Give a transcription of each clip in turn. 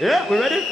Yeah, we ready?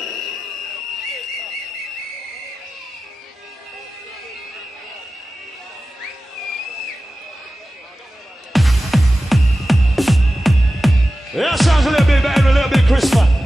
Yeah, sounds a little bit better, a little bit crisper.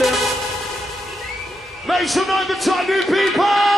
Make some noise for new people.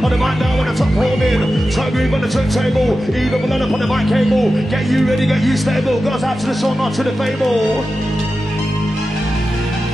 On the mic now, on the top holding. Topgroove on the turntable, even blood up on the mic cable. Get you ready, get you stable. Goes out to the song, not to the fable.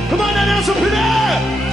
Come on, now, hands up in there!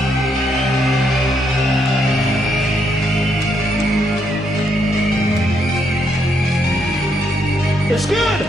It's good!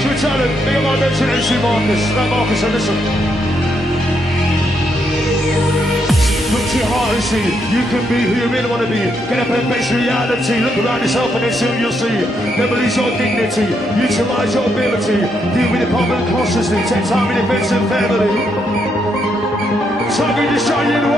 Should we tell him? Big up our mention MC Marcus. And to your heart and see. You can be who you really want to be. Get up and face reality. Look around yourself and then soon you'll see. Never lose your dignity. Utilize your ability. Deal with the problem consciously. Take time in events and family. Target.